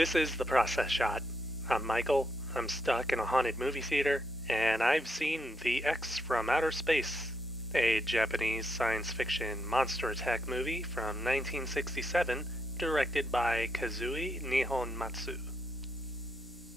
This is the process shot. I'm Michael. I'm stuck in a haunted movie theater, and I've seen The X from Outer Space, a Japanese science fiction monster attack movie from 1967, directed by Kazui Nihonmatsu.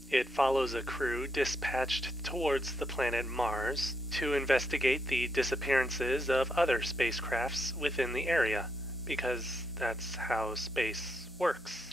It follows a crew dispatched towards the planet Mars to investigate the disappearances of other spacecrafts within the area, because that's how space works.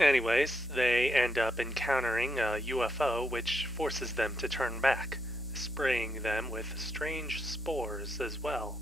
Anyways, they end up encountering a UFO which forces them to turn back, spraying them with strange spores as well.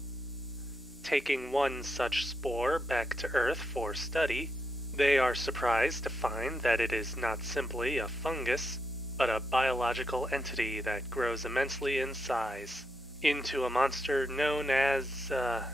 Taking one such spore back to Earth for study, they are surprised to find that it is not simply a fungus, but a biological entity that grows immensely in size into a monster known as, uh,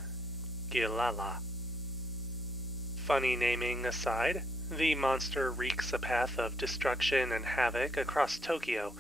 Gilala. Funny naming aside, the monster wreaks a path of destruction and havoc across Tokyo,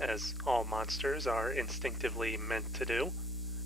as all monsters are instinctively meant to do,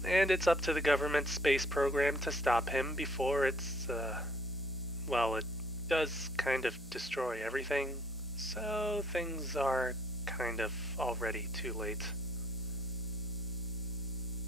and it's up to the government space program to stop him before it's, uh, well, it does kind of destroy everything, so things are kind of already too late.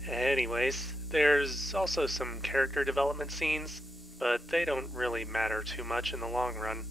Anyways, there's also some character development scenes, but they don't really matter too much in the long run.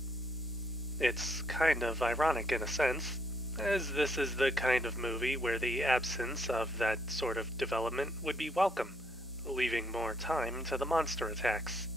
It's kind of ironic in a sense, as this is the kind of movie where the absence of that sort of development would be welcome, leaving more time to the monster attacks.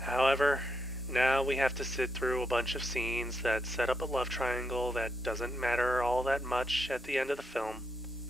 However, now we have to sit through a bunch of scenes that set up a love triangle that doesn't matter all that much at the end of the film,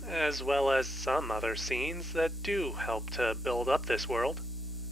as well as some other scenes that do help to build up this world.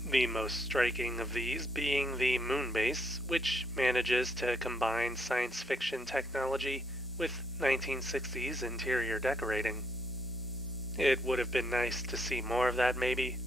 The most striking of these being the moon base, which manages to combine science fiction technology with 1960s interior decorating. It would have been nice to see more of that, maybe,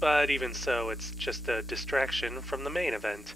but even so, it's just a distraction from the main event,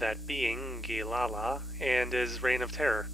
that being Gilala and his reign of terror.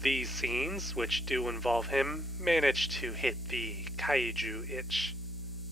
These scenes, which do involve him, manage to hit the kaiju itch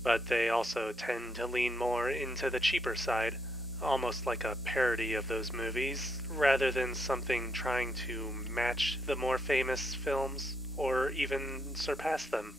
but they also tend to lean more into the cheaper side, almost like a parody of those movies, rather than something trying to match the more famous films or even surpass them.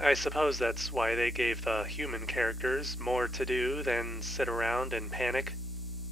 I suppose that's why they gave the human characters more to do than sit around and panic,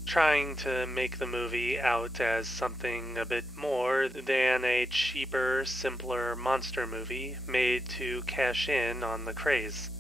trying to make the movie out as something a bit more than a cheaper, simpler monster movie made to cash in on the craze.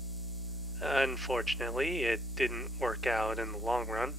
Unfortunately, it didn't work out in the long run,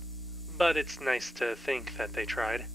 but it's nice to think that they tried.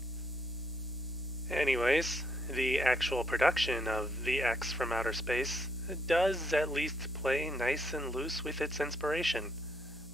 Anyways, the actual production of The X from Outer Space does at least play nice and loose with its inspiration,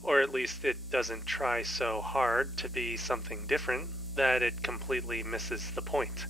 or at least it doesn't try so hard to be something different that it completely misses the point.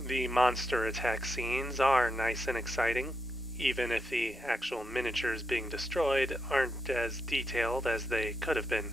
The monster attack scenes are nice and exciting, even if the actual miniatures being destroyed aren't as detailed as they could have been.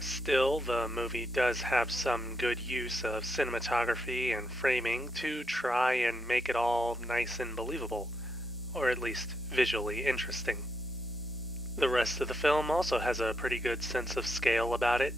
Still, the movie does have some good use of cinematography and framing to try and make it all nice and believable, or at least visually interesting. The rest of the film also has a pretty good sense of scale about it,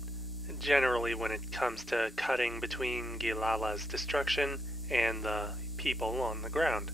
generally when it comes to cutting between Gilala's destruction and the people on the ground.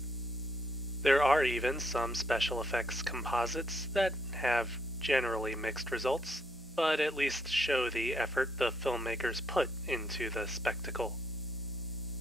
There are even some special effects composites that have generally mixed results, but at least show the effort the filmmakers put into the spectacle.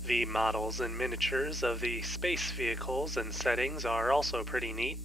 The models and miniatures of the space vehicles and settings are also pretty neat,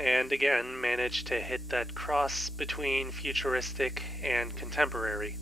and again manage to hit that cross between futuristic and contemporary.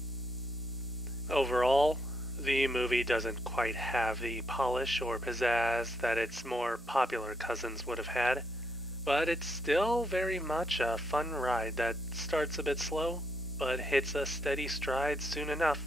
Overall, the movie doesn't quite have the polish or pizzazz that its more popular cousins would have had, but it's still very much a fun ride that starts a bit slow, but hits a steady stride soon enough,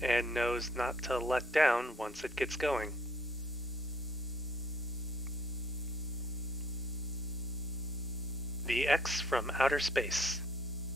and knows not to let down once it gets going. The X from Outer Space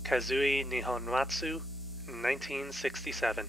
Kazui Nihonmatsu, 1967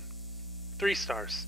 Three stars.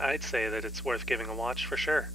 I'd say that it's worth giving a watch for sure.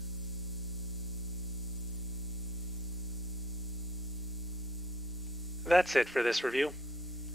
That's it for this review.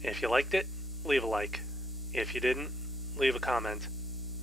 If you liked it, leave a like. If you didn't, leave a comment.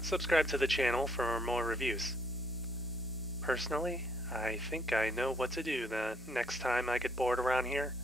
subscribe to the channel for more reviews. Personally, I think I know what to do the next time I get bored around here.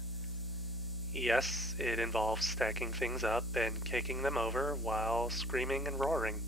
Yes, it involves stacking things up and kicking them over while screaming and roaring.